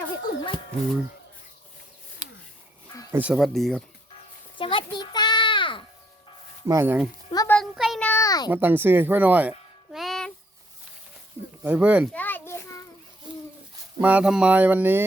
จะไปอุ่มมันอืมไปสวัสดีครับ สวัสดีจ้า มาหยังมาเบิ่งค่อยหน่อยมาตั้งซื้อให้ค่อยน้อย แมนไปเพื่อน สวัสดีค่ะอืมมาทำไมวันนี้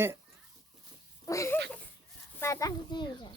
มาตั้งชื่อจ้ะ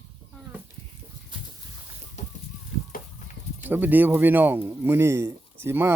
สวัสดีพ่อพี่น้อง มื้อนี้สิมา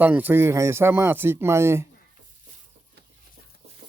ตั้งซื้อให้สามารถสิกใหม่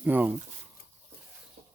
น้อง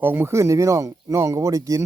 ออกมื้อคืนนี่พี่น้องน้องก็บ่ได้กิน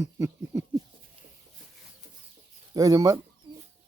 เดี๋ยวจะมา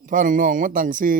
พาน้องๆมาตั้งซื้อ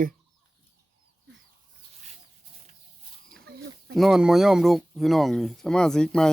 นอนบ่ยอมลุกพี่น้องนี่สมาชิกใหม่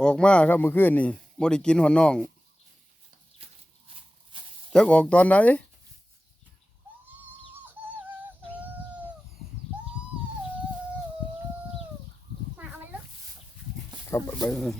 ออกมาครับมื้อคืนนี่บ่ได้กินหอนน้องจักออกตอนใดมาเอามันลูก ครับไปเลย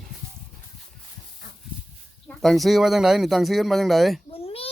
ตั้งซื้อว่าจังไดนี่ตั้งซื้อมาจังไดบุญมี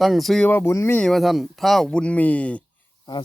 ตั้งซื้อว่าบุญมีว่าท่านเท้าบุญมีอะ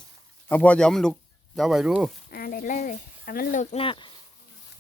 เอาพอจะเอามันลุกจะเอาไปดูอ่าได้เลยเอามันลูกเนาะ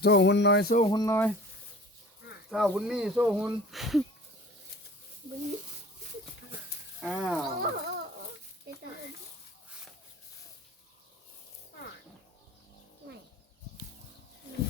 โซ่หุ่นหน่อยโซ่หุ่นหน่อยเท้าบุญมีโซ่หุ่นอ้าว โอ้โหเดี๋ยวจะอุ่มอ่าไม่อืม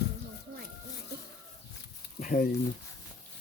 ไม่ไม่ ให้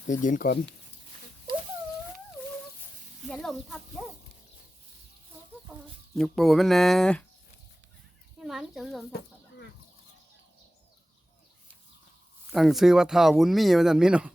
ไปยืนก่อนอย่าหล่มทับเด้อยกปูมันแน่ให้มันจะหล่มทับก่อนอะตั้งซื้อว่าเท้าบุญมีว่าท่านพี่น้อง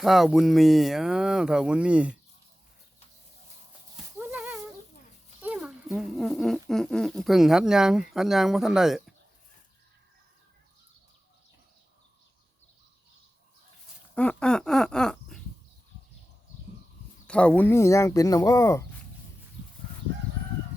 เท้าบุญมีอ้าวเท้าบุญมีอุ้ยนั่นนี่มาอืมอืมอืมอืมอืมเพิ่งหัดยางหัดยางว่าท่านได้ ถ้าบุญมียางเป็นนะบ่า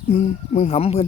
มึงมึงหำเพิ่น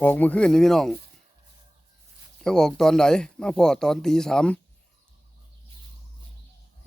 ออกมื่อคืนนี่พี่น้องจะออกตอนไหนมาพ่อตอนตีสาม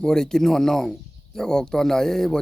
บได้กินหอนน้องจะออกตอนไหนบ่อ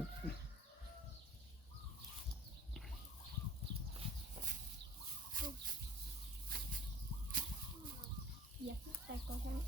ย่าไปก่อนนะ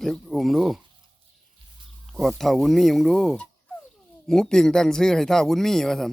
เด็กอุ้มดู กอดเท่าบุญมีมึงดู หมูปิ้งตั้งซื้อให้เท่าบุญมีว่าซั่น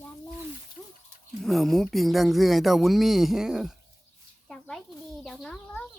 อย่าเล่นเออหมูปิ้งตั้งซื้อให้เท่าบุญมีเฮ้อจับไว้ดีๆเดี๋ยวน้องล้ม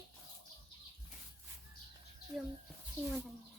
ยมที่มันทำงาน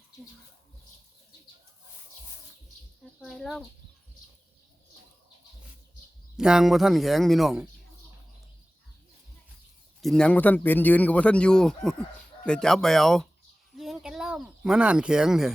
ค่อยๆลง ยางบ่ท่านแข็งพี่น้อง กินหยังบ่ท่านเป็นยืนก็บ่ท่านอยู่ได้จับไปเอา ยืนกันล่มมานานแข็งแท้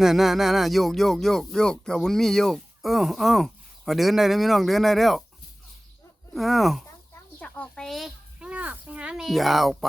น่ะน่ะน่ะน่ะโยกโยกโยกโยกถ้าบุญมีโยก เอ้าเอ้าเอาเดินได้แล้วพี่น้องเดินได้แล้วอ้าวต้องจะออกไปข้างนอกไปหาแม่อย่าออกไป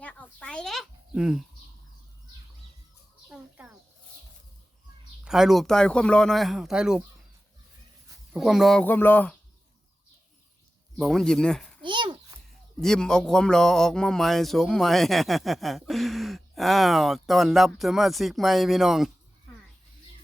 อย่าออกไปเด้อืมตรงเก่าถ่ายรูปใต้ความรอหน่อยถ่ายรูป เอาความรอเอาความรอ บอกมันยิ้มเนี่ย ยิ้ม ยิ้มเอาความรอออกมาใหม่สวมใหม่ อ้าวต้อนรับสมาชิกใหม่พี่น้อง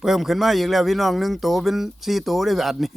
เพิ่มขึ้นมาอีกแล้วพี่น้องหนึ่งโตเป็นสี่โตได้แบบนี้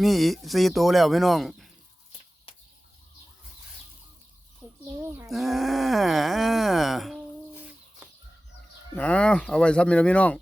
มีอีกสี่โตแล้วพี่น้องจริงๆนี่หาอ่าอ่าเอาเอาไว้ซับมีแล้วพี่น้อง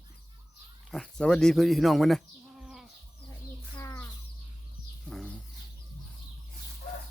อะสวัสดีพี่น้องเพื่อนนะสวัสดีค่ะ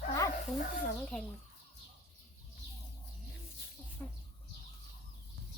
ป้าถุงที่หลังแข็ง